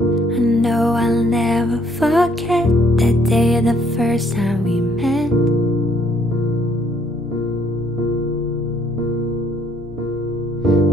I know I'll never forget that day, the first time we met.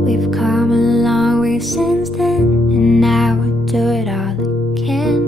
We've come a long way since then, and I would do it all again.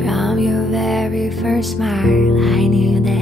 From your very first smile, I knew that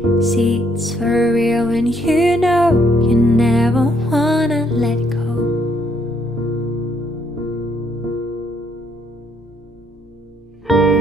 See, it's for real when you know you never wanna let go.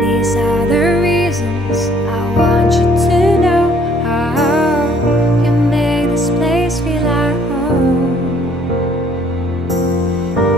These are the reasons I want you to know. Oh, you make this place feel like home.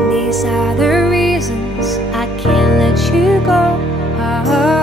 These are the reasons I can't let you go.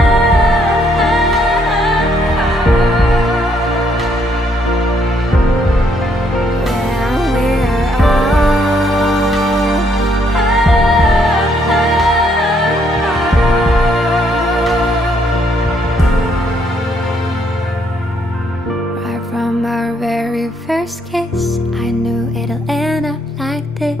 Very first kiss, I knew it'll end up like this.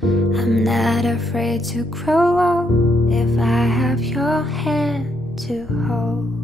I'm not afraid to grow old if I have your hand to hold.